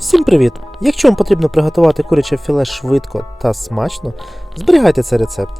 Всім привіт! Якщо вам потрібно приготувати куряче філе швидко та смачно, зберігайте цей рецепт.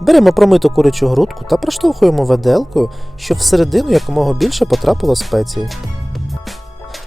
Беремо промиту курячу грудку та проштовхуємо виделкою, щоб всередину якомога більше потрапило спеції.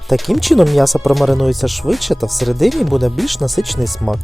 Таким чином м'ясо промаринується швидше та всередині буде більш насичений смак.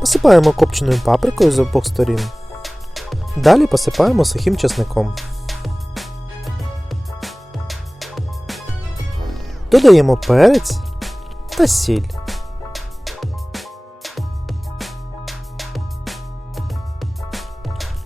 Посипаємо копченою паприкою з обох сторін. Далі посипаємо сухим чесником. Додаємо перець та сіль.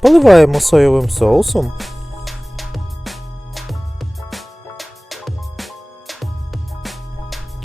Поливаємо соєвим соусом.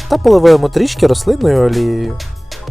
Та поливаємо трішки рослинною олією.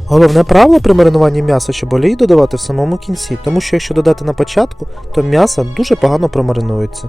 Головне правило при маринуванні м'яса, щоб олій додавати в самому кінці, тому що якщо додати на початку, то м'ясо дуже погано промаринується.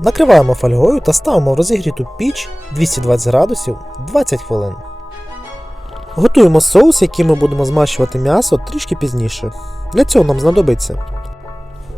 Накриваємо фольгою та ставимо в розігріту піч 220 градусів 20 хвилин. Готуємо соус, який ми будемо змащувати м'ясо трішки пізніше. Для цього нам знадобиться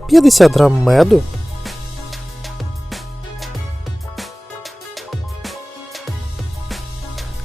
50 грам меду,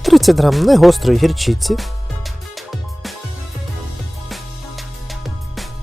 «30 грам негострої гірчиці,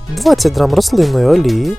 20 грам рослинної олії,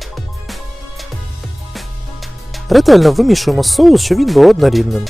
Ретельно вимішуємо соус, щоб він був однорідним.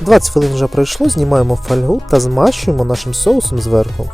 Двадцять хвилин вже пройшло, знімаємо фольгу та змащуємо нашим соусом зверху.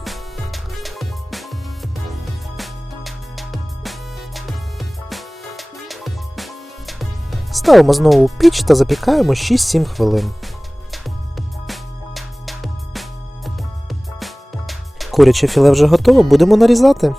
Ставимо знову у піч та запікаємо 6-7 хвилин. Куряче філе вже готово, будемо нарізати.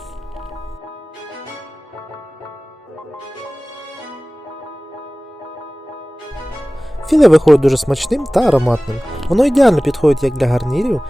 Філе виходить дуже смачним та ароматним. Воно ідеально підходить як для гарнірів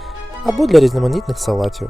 або для різноманітних салатів.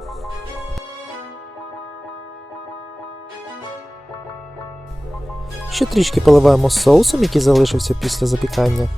Ще трішки поливаємо соусом, який залишився після запікання.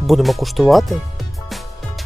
Будемо куштувати.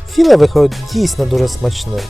Філе виходить дійсно дуже смачним.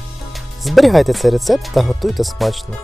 Зберігайте цей рецепт та готуйте смачно.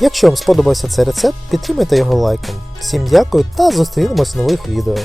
Якщо вам сподобався цей рецепт, підтримайте його лайком. Всім дякую та зустрінемось в нових відео.